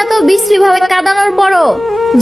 এত বিশ্রীভাবে কাঁদানোর পরও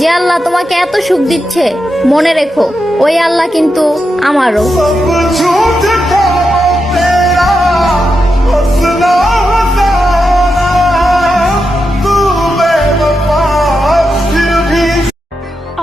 যে আল্লাহ তোমাকে এত সুখ দিচ্ছে, মনে রেখো, ওই আল্লাহ কিন্তু আমারও।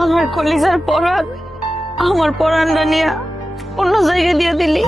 আমার কলিজার পরাণ, আমার পরাণটা নিয়ে অন্য জায়গায় দিয়ে দিলি।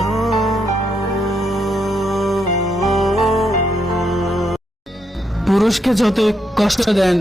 পুরুষকে যত কষ্ট দেন,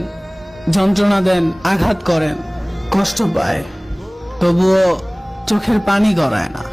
যন্ত্রণা দেন, আঘাত করেন, কষ্ট পায়। তবুও চোখের পানি গড়ায় না।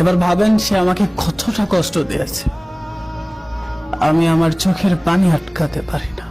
এবার ভাবেন সে আমাকে কতটা কষ্ট দিয়েছে। আমি আমার চোখের পানি আটকাতে পারি না।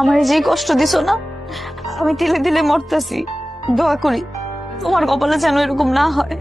আমার যে কষ্ট দিছো না, আমি তিলে তিলে মরতেছি। দোয়া করি, তোমার কপালে যেন এরকম না হয়।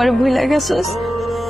আমার ভুলে গেছিস?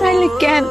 তাইলে কেন?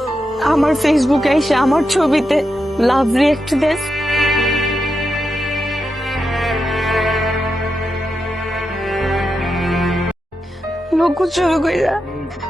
আমার ফেসবুকে এসে আমার ছবিতে লাভ রিয়েক্ট কইরা,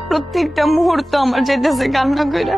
প্রত্যেকটা মুহূর্ত আমার যেতেছে কান্না কইরা।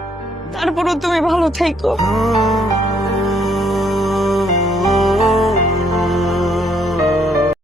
তারপরও তুমি ভালো থাইকো